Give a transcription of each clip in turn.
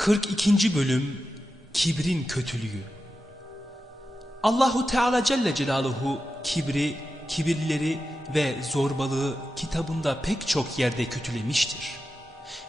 42. Bölüm Kibrin Kötülüğü Allahu Teala Celle Celaluhu kibri, kibirlileri ve zorbalığı kitabında pek çok yerde kötülemiştir.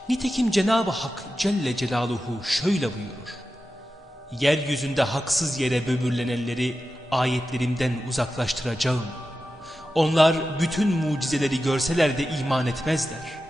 Nitekim Cenab-ı Hak Celle Celaluhu şöyle buyurur. Yeryüzünde haksız yere böbürlenenleri ayetlerimden uzaklaştıracağım. Onlar bütün mucizeleri görseler de iman etmezler.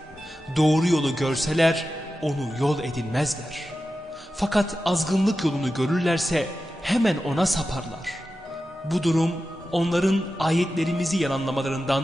Doğru yolu görseler onu yol edinmezler. Fakat azgınlık yolunu görürlerse hemen ona saparlar. Bu durum onların ayetlerimizi yalanlamalarından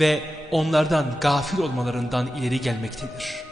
ve onlardan gafil olmalarından ileri gelmektedir.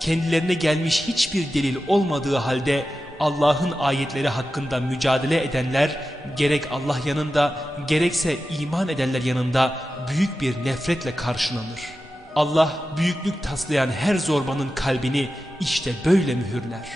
Kendilerine gelmiş hiçbir delil olmadığı halde Allah'ın ayetleri hakkında mücadele edenler gerek Allah yanında gerekse iman edenler yanında büyük bir nefretle karşılanır. Allah büyüklük taslayan her zorbanın kalbini işte böyle mühürler.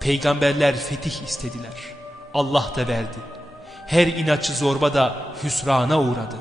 Peygamberler fetih istediler. Allah da verdi. Her inatçı zorba da hüsrana uğradı.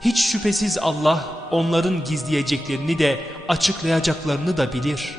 Hiç şüphesiz Allah onların gizleyeceklerini de açıklayacaklarını da bilir.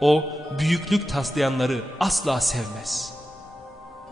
O büyüklük taslayanları asla sevmez.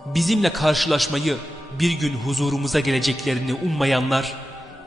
Bizimle karşılaşmayı bir gün huzurumuza geleceklerini ummayanlar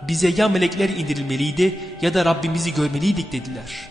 bize ya melekler indirilmeliydi ya da Rabbimizi görmeliydik dediler.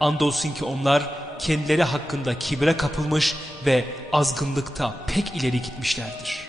Andolsun ki onlar kendileri hakkında kibre kapılmış ve azgınlıkta pek ileri gitmişlerdir.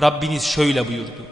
Rabbiniz şöyle buyurdu.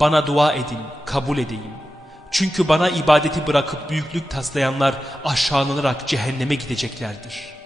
Bana dua edin, kabul edeyim. Çünkü bana ibadeti bırakıp büyüklük taslayanlar aşağılanarak cehenneme gideceklerdir.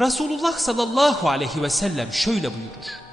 Resulullah sallallahu aleyhi ve sellem şöyle buyurur.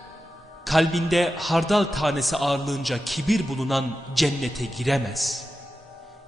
Kalbinde hardal tanesi ağırlığınca kibir bulunan cennete giremez.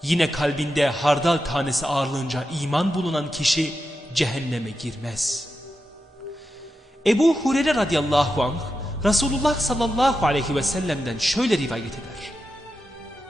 Yine kalbinde hardal tanesi ağırlığınca iman bulunan kişi cehenneme girmez. Ebu Hureyre radıyallahu anh Resulullah sallallahu aleyhi ve sellem'den şöyle rivayet eder.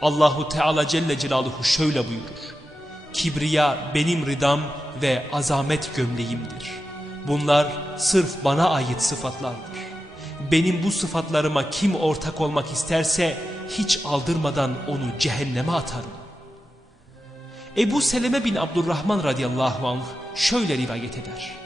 Allahu Teala Celle Celaluhu şöyle buyurur. Kibriya benim rıdam ve azamet gömleğimdir. Bunlar sırf bana ait sıfatlardır. Benim bu sıfatlarıma kim ortak olmak isterse hiç aldırmadan onu cehenneme atarım. Ebu Seleme bin Abdurrahman radıyallahu anh şöyle rivayet eder.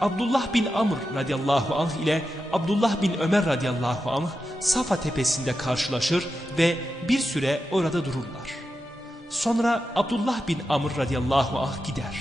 Abdullah bin Amr radıyallahu anh ile Abdullah bin Ömer radıyallahu anh Safa tepesinde karşılaşır ve bir süre orada dururlar. Sonra Abdullah bin Amr radıyallahu anh gider.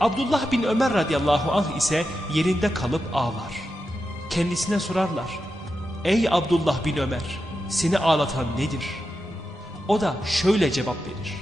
Abdullah bin Ömer radıyallahu anh ise yerinde kalıp ağlar. Kendisine sorarlar. Ey Abdullah bin Ömer seni ağlatan nedir? O da şöyle cevap verir.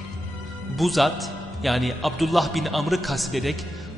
Bu zat yani Abdullah bin Amr'ı kastederek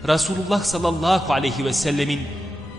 Resulullah sallallahu aleyhi ve sellemin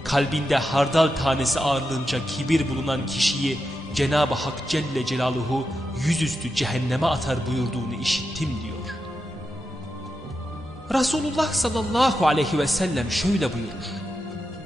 kalbinde hardal tanesi ağırlığınca kibir bulunan kişiyi Cenab-ı Hak Celle Celaluhu yüzüstü cehenneme atar buyurduğunu işittim diyor. Resulullah sallallahu aleyhi ve sellem şöyle buyurur.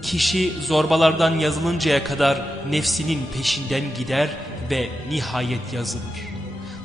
Kişi zorbalardan yazılıncaya kadar nefsinin peşinden gider ve nihayet yazılır.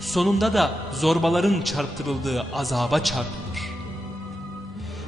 Sonunda da zorbaların çarptırıldığı azaba çarpılır.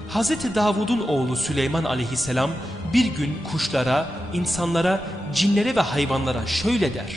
Hz. Davud'un oğlu Süleyman aleyhisselam bir gün kuşlara, insanlara, cinlere ve hayvanlara şöyle der.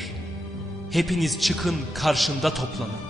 Hepiniz çıkın karşımda toplanın.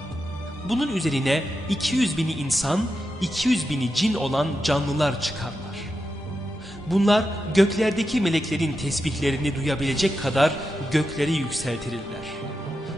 Bunun üzerine 200 bini insan, 200 bini cin olan canlılar çıkarlar. Bunlar göklerdeki meleklerin tesbihlerini duyabilecek kadar gökleri yükseltirirler.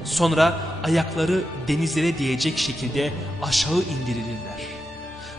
Sonra ayakları denizlere değecek şekilde aşağı indirilirler.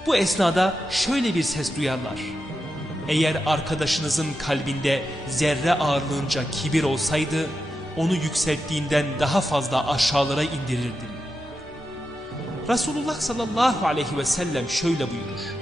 Bu esnada şöyle bir ses duyarlar. Eğer arkadaşınızın kalbinde zerre ağırlığınca kibir olsaydı onu yükselttiğinden daha fazla aşağılara indirirdim. Resulullah sallallahu aleyhi ve sellem şöyle buyurur.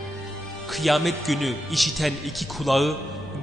Kıyamet günü işiten iki kulağı,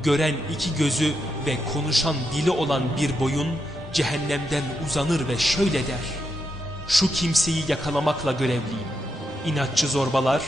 gören iki gözü ve konuşan dili olan bir boyun cehennemden uzanır ve şöyle der. Şu kimseyi yakalamakla görevliyim. İnatçı zorbalar,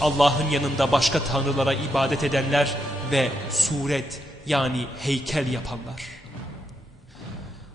Allah'ın yanında başka tanrılara ibadet edenler ve suret yani heykel yapanlar.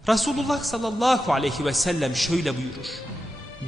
Resulullah sallallahu aleyhi ve sellem şöyle buyurur.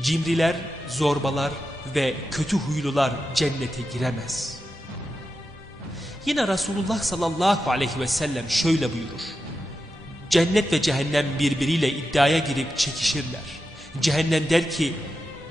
Cimriler, zorbalar ve kötü huylular cennete giremez. Yine Resulullah sallallahu aleyhi ve sellem şöyle buyurur. Cennet ve cehennem birbiriyle iddiaya girip çekişirler. Cehennem der ki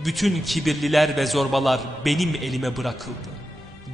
bütün kibirliler ve zorbalar benim elime bırakıldı.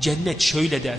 Cennet şöyle der.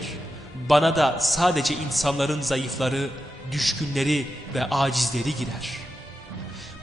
Bana da sadece insanların zayıfları, düşkünleri ve acizleri girer.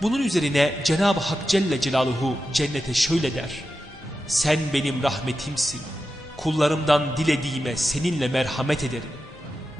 Bunun üzerine Cenab-ı Hak Celle Celaluhu cennete şöyle der. Sen benim rahmetimsin. Kullarımdan dilediğime seninle merhamet ederim.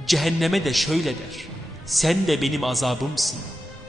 Cehenneme de şöyle der. Sen de benim azabımsın.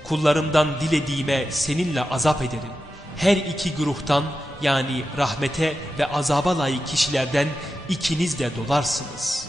Kullarımdan dilediğime seninle azap ederim. Her iki güruhtan yani rahmete ve azaba layık kişilerden ikiniz de dolarsınız.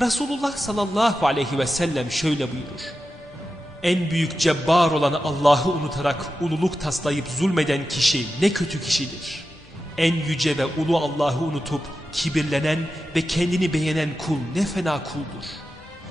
Resulullah sallallahu aleyhi ve sellem şöyle buyurur. En büyük cebbar olan Allah'ı unutarak ululuk taslayıp zulmeden kişi ne kötü kişidir. En yüce ve ulu Allah'ı unutup kibirlenen ve kendini beğenen kul ne fena kuldur.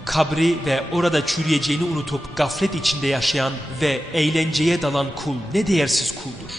Kabri ve orada çürüyeceğini unutup gaflet içinde yaşayan ve eğlenceye dalan kul ne değersiz kuldur.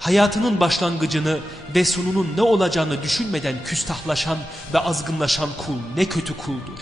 Hayatının başlangıcını ve sonunun ne olacağını düşünmeden küstahlaşan ve azgınlaşan kul ne kötü kuldur.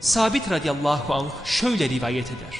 Sabit radıyallahu anh şöyle rivayet eder.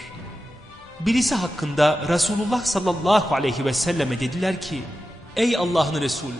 Birisi hakkında Resulullah sallallahu aleyhi ve selleme dediler ki Ey Allah'ın Resulü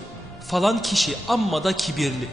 falan kişi amma da kibirli.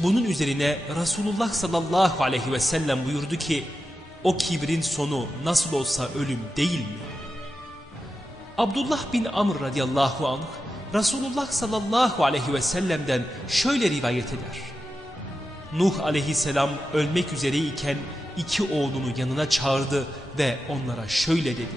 Bunun üzerine Resulullah sallallahu aleyhi ve sellem buyurdu ki o kibrin sonu nasıl olsa ölüm değil mi? Abdullah bin Amr radıyallahu anh Resulullah sallallahu aleyhi ve sellem'den şöyle rivayet eder. Nuh aleyhisselam ölmek üzereyken iki oğlunu yanına çağırdı ve onlara şöyle dedi.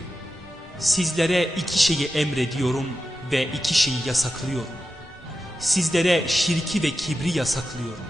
Sizlere iki şeyi emrediyorum ve iki şeyi yasaklıyorum. Sizlere şirki ve kibri yasaklıyorum.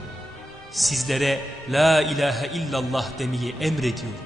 Sizlere la ilahe illallah demeyi emrediyorum.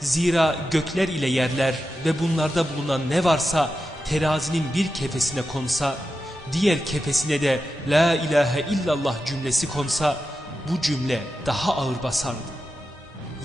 Zira gökler ile yerler ve bunlarda bulunan ne varsa terazinin bir kefesine konsa, diğer kefesine de la ilahe illallah cümlesi konsa bu cümle daha ağır basardı.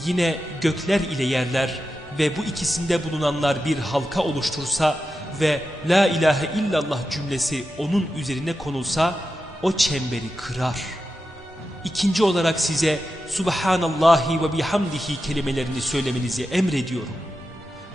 Yine gökler ile yerler ve bu ikisinde bulunanlar bir halka oluştursa ve la ilahe illallah cümlesi onun üzerine konulsa o çemberi kırar. İkinci olarak size Subhanallahi ve bihamdihi kelimelerini söylemenizi emrediyorum.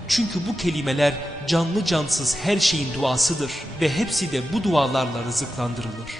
Çünkü bu kelimeler canlı cansız her şeyin duasıdır ve hepsi de bu dualarla rızıklandırılır.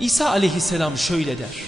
İsa aleyhisselam şöyle der.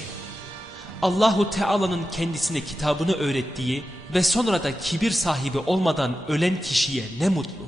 Allahu Teala'nın kendisine kitabını öğrettiği ve sonra da kibir sahibi olmadan ölen kişiye ne mutlu.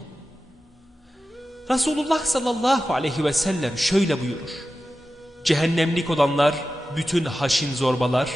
Resulullah sallallahu aleyhi ve sellem şöyle buyurur. Cehennemlik olanlar bütün haşin zorbalar,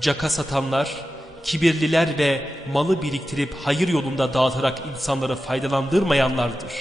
caka satanlar, kibirliler ve malı biriktirip hayır yolunda dağıtarak insanları faydalandırmayanlardır.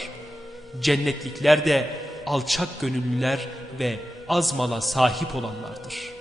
Cennetlikler de alçak gönüllüler ve az mala sahip olanlardır.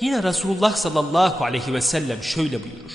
Yine Resulullah sallallahu aleyhi ve sellem şöyle buyurur.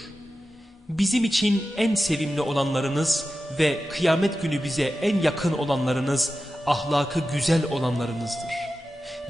Bizim için en sevimli olanlarınız ve kıyamet günü bize en yakın olanlarınız ahlakı güzel olanlarınızdır.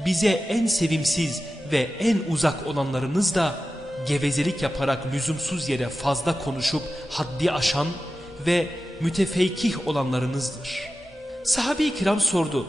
Bize en sevimsiz ve en uzak olanlarınız da gevezelik yaparak lüzumsuz yere fazla konuşup haddi aşan ve mütefeykih olanlarınızdır. Sahabe-i kiram sordu.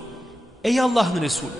Ey Allah'ın Resulü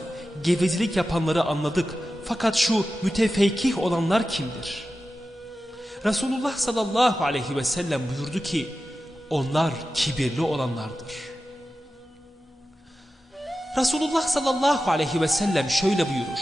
gevezelik yapanları anladık fakat şu mütefeykih olanlar kimdir? Resulullah sallallahu aleyhi ve sellem buyurdu ki onlar kibirli olanlardır. Resulullah sallallahu aleyhi ve sellem şöyle buyurur.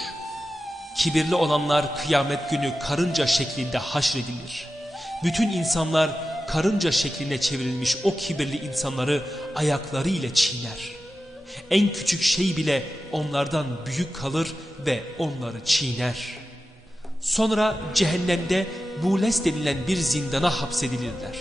Kibirli olanlar kıyamet günü karınca şeklinde haşredilir. Bütün insanlar karınca şekline çevrilmiş o kibirli insanları ayakları ile çiğner. En küçük şey bile onlardan büyük kalır ve onları çiğner. Sonra cehennemde bules denilen bir zindana hapsedilirler.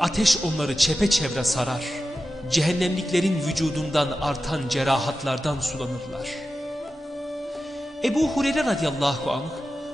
Ateş onları çepeçevre sarar. Cehennemliklerin vücudundan artan cerahatlardan sulanırlar. Ebu Hureyre radıyallahu anh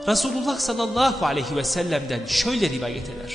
Resulullah sallallahu aleyhi ve sellem'den şöyle rivayet eder.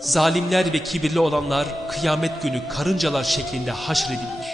Zalimler ve kibirli olanlar kıyamet günü karıncalar şeklinde haşredilir.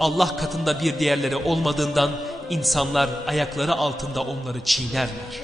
Allah katında bir değerleri olmadığından insanlar ayakları altında onları çiğnerler.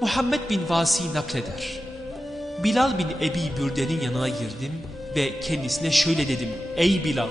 Muhammed bin Vasi nakleder. Bilal bin Ebi Bürde'nin yanına girdim ve kendisine şöyle dedim. Ey Bilal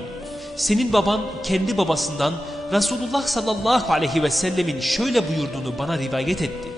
senin baban kendi babasından Resulullah sallallahu aleyhi ve sellemin şöyle buyurduğunu bana rivayet etti.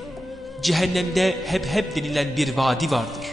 Cehennemde hep hep denilen bir vadi vardır.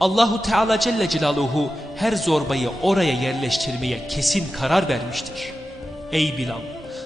Allahu Teala Celle Celaluhu her zorbayı oraya yerleştirmeye kesin karar vermiştir. Ey Bilal!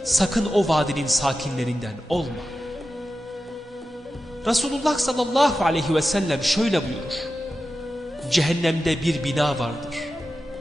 Sakın o vadinin sakinlerinden olma. Resulullah sallallahu aleyhi ve sellem şöyle buyurur. Cehennemde bir bina vardır.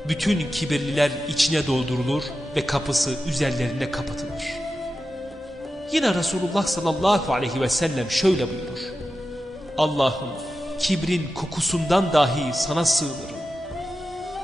Bütün kibirliler içine doldurulur ve kapısı üzerlerine kapatılır. Yine Resulullah sallallahu aleyhi ve sellem şöyle buyurur. Allah'ım kibrin kokusundan dahi sana sığınırım.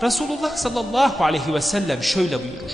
Resulullah sallallahu aleyhi ve sellem şöyle buyurur.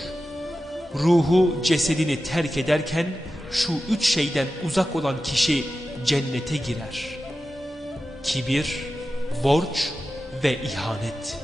Ruhu cesedini terk ederken şu üç şeyden uzak olan kişi cennete girer. Kibir, borç ve ihanet.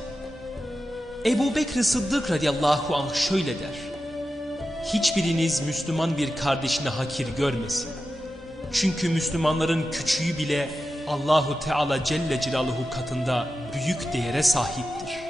Ebu Bekir Sıddık radiyallahu anh şöyle der. Hiçbiriniz Müslüman bir kardeşine hakir görmesin. Çünkü Müslümanların küçüğü bile Allahu Teala Celle Celaluhu katında büyük değere sahiptir.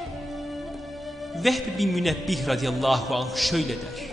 Vehb bin Münebbih radiyallahu anh şöyle der.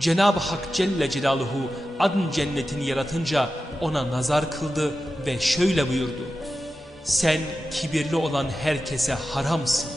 Cenab-ı Hak Celle Celaluhu adın cennetini yaratınca ona nazar kıldı ve şöyle buyurdu. Sen kibirli olan herkese haramsın.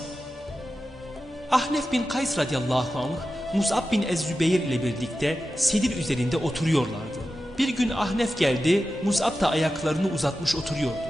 Ahnef bin Kays radiyallahu anh Mus'ab bin Ez-Zübeyir ile birlikte sedir üzerinde oturuyorlardı. Bir gün Ahnef geldi, Mus'ab da ayaklarını uzatmış oturuyordu.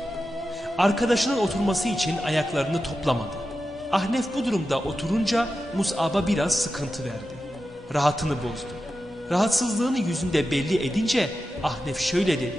Arkadaşının oturması için ayaklarını toplamadı. Ahnef bu durumda oturunca Mus'ab'a biraz sıkıntı verdi. Rahatını bozdu. Rahatsızlığını yüzünde belli edince Ahnef şöyle dedi.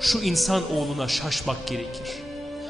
Şu insan oğluna şaşmak gerekir.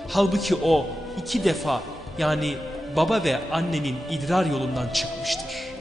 Halbuki o iki defa yani baba ve annenin idrar yolundan çıkmıştır.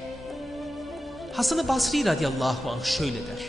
Hasan-ı Basri radiyallahu anh şöyle der.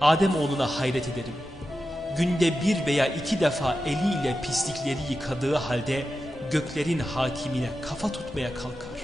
Adem oğluna hayret ederim. Günde bir veya iki defa eliyle pislikleri yıkadığı halde göklerin hakimine kafa tutmaya kalkar.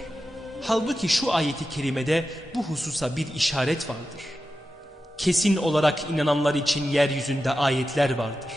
Halbuki şu ayeti kerimede bu hususa bir işaret vardır. Kesin olarak inananlar için yeryüzünde ayetler vardır.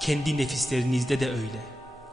Kendi nefislerinizde de öyle.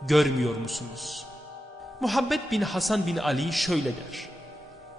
Görmüyor musunuz? Muhammed bin Hasan bin Ali şöyle der.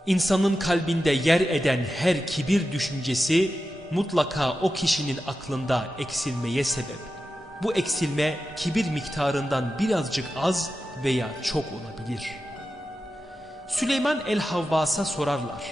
İnsanın kalbinde yer eden her kibir düşüncesi mutlaka o kişinin aklında eksilmeye sebep. Bu eksilme kibir miktarından birazcık az veya çok olabilir. Süleyman el-Havvas'a sorarlar.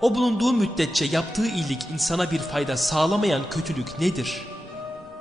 O bulunduğu müddetçe yaptığı iyilik insana bir fayda sağlamayan kötülük nedir?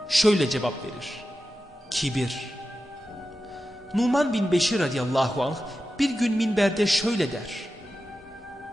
Şöyle cevap verir. Kibir. Numan bin Beşir radıyallahu anh bir gün minberde şöyle der.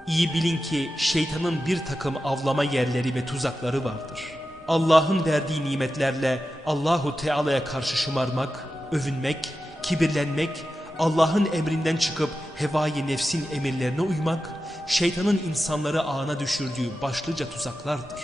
İyi bilin ki şeytanın bir takım avlama yerleri ve tuzakları vardır. Allah'ın verdiği nimetlerle Allahu Teala'ya karşı şımarmak, övünmek, kibirlenmek, Allah'ın emrinden çıkıp hevai nefsin emirlerine uymak, şeytanın insanları ağına düşürdüğü başlıca tuzaklardır.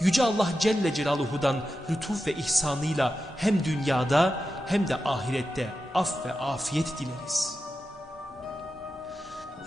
Yüce Allah Celle Celaluhu'dan lütuf ve ihsanıyla hem dünyada hem de ahirette af ve afiyet dileriz.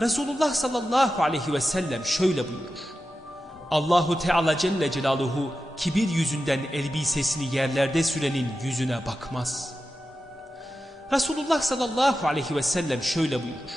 Resulullah sallallahu aleyhi ve sellem şöyle buyurur. Allahu Teala Celle Celaluhu kibir yüzünden elbisesini yerlerde sürenin yüzüne bakmaz. Resulullah sallallahu aleyhi ve sellem şöyle buyurur.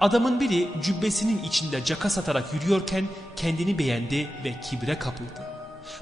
Adamın biri cübbesinin içinde caka satarak yürüyorken kendini beğendi ve kibre kapıldı.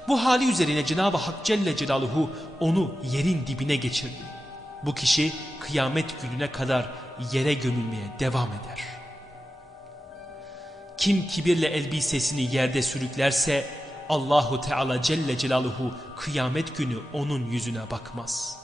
Bu hali üzerine Cenab-ı Hak Celle Celaluhu onu yerin dibine geçirdi. Bu kişi kıyamet gününe kadar yere gömülmeye devam eder. Kim kibirle elbisesini yerde sürüklerse Allahu Teala Celle Celaluhu kıyamet günü onun yüzüne bakmaz.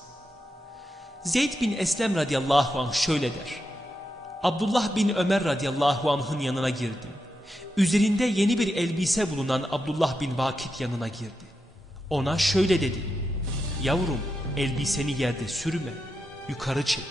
Zeyd bin Eslem radıyallahu anh şöyle der. Abdullah bin Ömer radıyallahu anh'ın yanına girdim. Üzerinde yeni bir elbise bulunan Abdullah bin Vakit yanına girdi. Ona şöyle dedi. Yavrum elbiseni yerde sürme, yukarı çek.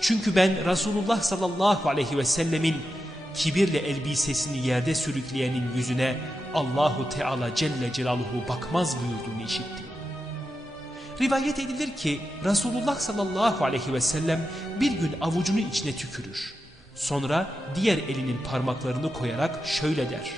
Çünkü ben Resulullah sallallahu aleyhi ve sellemin kibirle elbisesini yerde sürükleyenin yüzüne Allahu Teala Celle Celaluhu bakmaz buyurduğunu işittim. Rivayet edilir ki Resulullah sallallahu aleyhi ve sellem bir gün avucunu içine tükürür. Sonra diğer elinin parmaklarını koyarak şöyle der.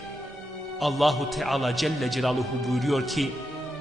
Allahu Teala Celle Celaluhu buyuruyor ki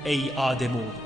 Ey Ademoğlu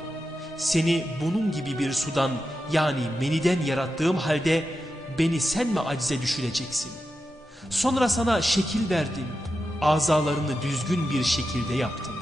seni bunun gibi bir sudan yani meniden yarattığım halde beni sen mi acize düşüreceksin? Sonra sana şekil verdim, azalarını düzgün bir şekilde yaptım.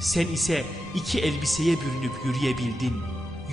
Sen ise iki elbiseye bürünüp yürüyebildin.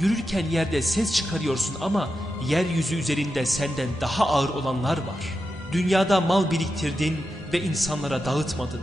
Yürürken yerde ses çıkarıyorsun ama yeryüzü üzerinde senden daha ağır olanlar var. Dünyada mal biriktirdin ve insanlara dağıtmadın.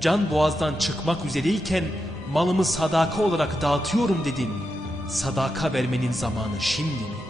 Can boğazdan çıkmak üzereyken malımı sadaka olarak dağıtıyorum dedin. Sadaka vermenin zamanı şimdi mi?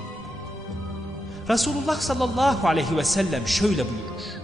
Resulullah sallallahu aleyhi ve sellem şöyle buyurur.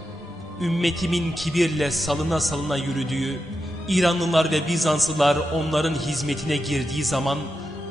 Ümmetimin kibirle salına salına yürüdüğü, İranlılar ve Bizanslılar onların hizmetine girdiği zaman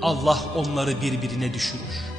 Allah onları birbirine düşürür.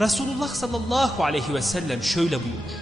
Resulullah sallallahu aleyhi ve sellem şöyle buyurur.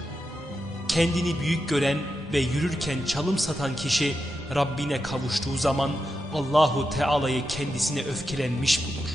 Kendini büyük gören ve yürürken çalım satan kişi Rabbine kavuştuğu zaman Allahu Teala'yı kendisine öfkelenmiş bulur.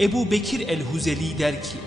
Ebu Bekir el-Huzeli der ki,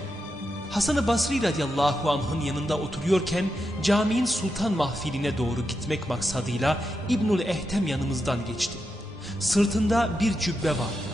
Hasan-ı Basri radiyallahu anh'ın yanında oturuyorken caminin sultan mahfiline doğru gitmek maksadıyla İbnül Ehtem yanımızdan geçti. Sırtında bir cübbe vardı.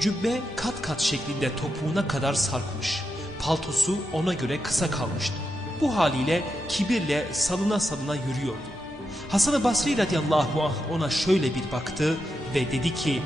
Cübbe kat kat şeklinde topuğuna kadar sarkmış. Paltosu ona göre kısa kalmıştı. Bu haliyle kibirle salına salına yürüyordu. Hasan-ı Basri radiyallahu anh ona şöyle bir baktı ve dedi ki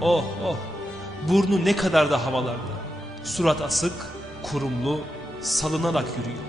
Oh oh burnu ne kadar da havalarda. Surat asık, kurumlu, salınarak yürüyor.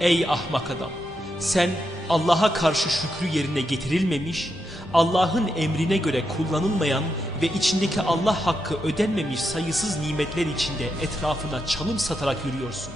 Ey ahmak adam sen Allah'a karşı şükrü yerine getirilmemiş, Allah'ın emrine göre kullanılmayan ve içindeki Allah hakkı ödenmemiş sayısız nimetler içinde etrafına çalım satarak yürüyorsun.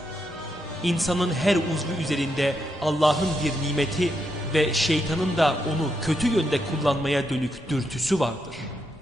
İnsanın her uzvu üzerinde Allah'ın bir nimeti ve şeytanın da onu kötü yönde kullanmaya dönük dürtüsü vardır.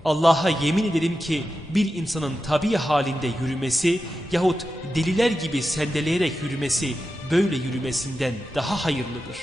Allah'a yemin ederim ki bir insanın tabi halinde yürümesi yahut deliler gibi sendeleyerek yürümesi böyle yürümesinden daha hayırlıdır.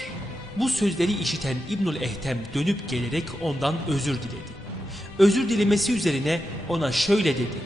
Bu sözleri işiten İbnül Ehtem dönüp gelerek ondan özür diledi. Özür dilemesi üzerine ona şöyle dedi.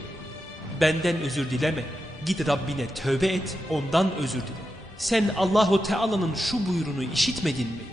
Benden özür dileme. Git Rabbine tövbe et ondan özür dile. Sen Allahu Teala'nın şu buyruğunu işitmedin mi?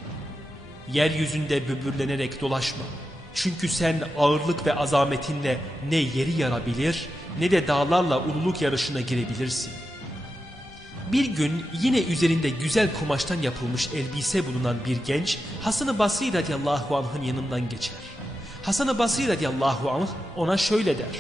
Yeryüzünde böbürlenerek dolaşma. Çünkü sen ağırlık ve azametinle ne yeri yarabilir ne de dağlarla ululuk yarışına girebilirsin. Bir gün yine üzerinde güzel kumaştan yapılmış elbise bulunan bir genç Hasan-ı Basri radiyallahu anh'ın yanından geçer. Hasan-ı Basri radiyallahu anh ona şöyle der.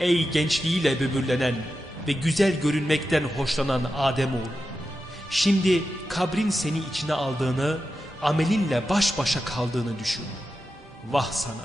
Ey gençliğiyle böbürlenen ve güzel görünmekten hoşlanan Ademoğlu. Şimdi kabrin seni içine aldığını, amelinle baş başa kaldığını düşün. Vah sana,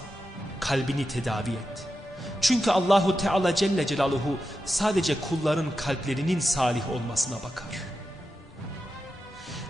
kalbini tedavi et. Çünkü Allahu Teala Celle Celaluhu sadece kulların kalplerinin salih olmasına bakar.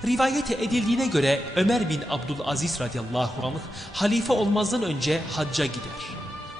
Rivayete edildiğine göre Ömer bin Abdülaziz radıyallahu anh halife olmazdan önce hacca gider.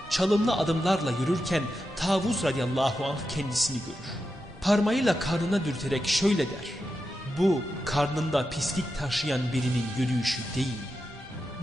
Çalımlı adımlarla yürürken Tavuz radıyallahu anh kendisini görür. Parmağıyla karnına dürterek şöyle der. Bu karnında pislik taşıyan birinin yürüyüşü değil.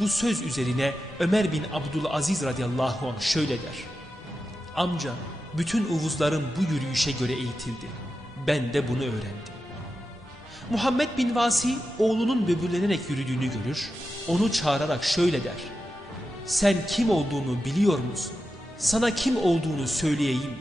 Bu söz üzerine Ömer bin Abdülaziz radıyallahu anh şöyle der. Amca bütün uvuzlarım bu yürüyüşe göre eğitildi. Ben de bunu öğrendim. Muhammed bin Vasi oğlunun böbürlenerek yürüdüğünü görür. Onu çağırarak şöyle der. Sen kim olduğunu biliyor musun? Sana kim olduğunu söyleyeyim.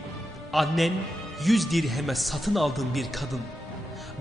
Annen yüz dirheme satın aldığın bir kadın.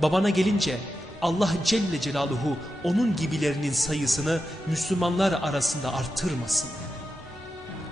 Babana gelince Allah Celle Celaluhu onun gibilerinin sayısını Müslümanlar arasında arttırmasın.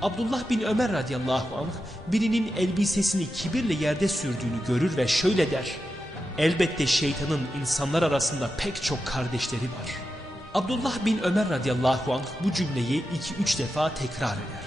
Abdullah bin Ömer radıyallahu anh birinin elbisesini kibirle yerde sürdüğünü görür ve şöyle der. Elbette şeytanın insanlar arasında pek çok kardeşleri var. Abdullah bin Ömer radıyallahu anh bu cümleyi iki üç defa tekrar eder.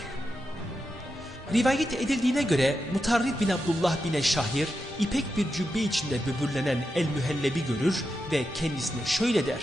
Rivayet edildiğine göre Mutarrif bin Abdullah bin Eşşahir ipek bir cübbe içinde böbürlenen el-mühellebi görür ve kendisine şöyle der.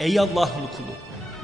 Ey Allah'ın kulu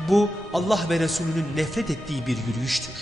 bu Allah ve Resulünün nefret ettiği bir yürüyüştür.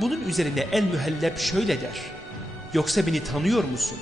Bunun üzerine el-mühelleb şöyle der. Yoksa beni tanıyor musun?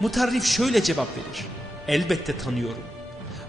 Mutarrif şöyle cevap verir. Elbette tanıyorum.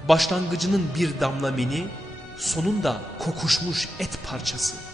Başlangıcının bir damla meni, sonunda kokuşmuş et parçası.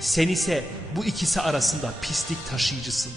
Sen ise bu ikisi arasında pislik taşıyıcısın.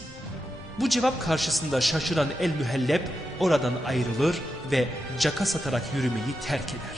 Bu cevap karşısında şaşıran el-mühelleb oradan ayrılır ve caka satarak yürümeyi terk eder.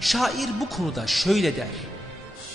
Şair bu konuda şöyle der.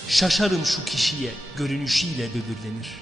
Şaşarım şu kişiye görünüşüyle böbürlenir.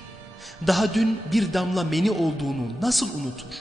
Daha dün bir damla meni olduğunu nasıl unutur?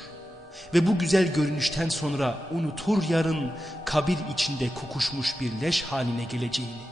Ve bu güzel görünüşten sonra unutur yarın kabir içinde kokuşmuş bir leş haline geleceğini.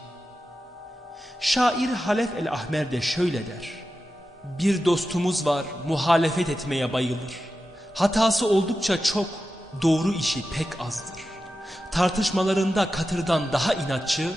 Şair Halef el-Ahmer de şöyle der. Bir dostumuz var muhalefet etmeye bayılır. Hatası oldukça çok, doğru işi pek azdır. Tartışmalarında katırdan daha inatçı,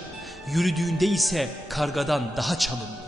yürüdüğünde ise kargadan daha çalımlı.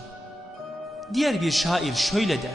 Diğer bir şair şöyle der.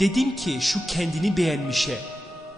Dedim ki şu kendini beğenmişe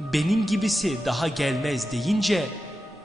benim gibisi daha gelmez deyince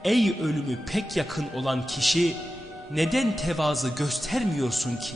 ey ölümü pek yakın olan kişi neden tevazı göstermiyorsun ki?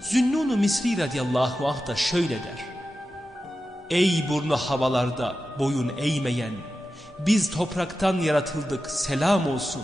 Zünnun-u Misri radiyallahu anh da şöyle der. Ey burnu havalarda boyun eğmeyen, biz topraktan yaratıldık selam olsun.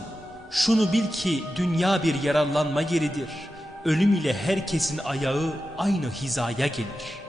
Şunu bil ki dünya bir yararlanma yeridir. Ölüm ile herkesin ayağı aynı hizaya gelir.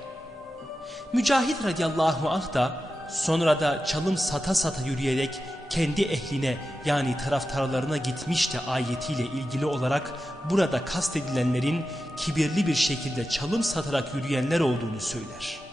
Mücahit radiyallahu anh da sonra da çalım sata sata yürüyerek kendi ehline yani taraftarlarına gitmiş de ayetiyle ilgili olarak burada kastedilenlerin kibirli bir şekilde çalım satarak yürüyenler olduğunu söyler.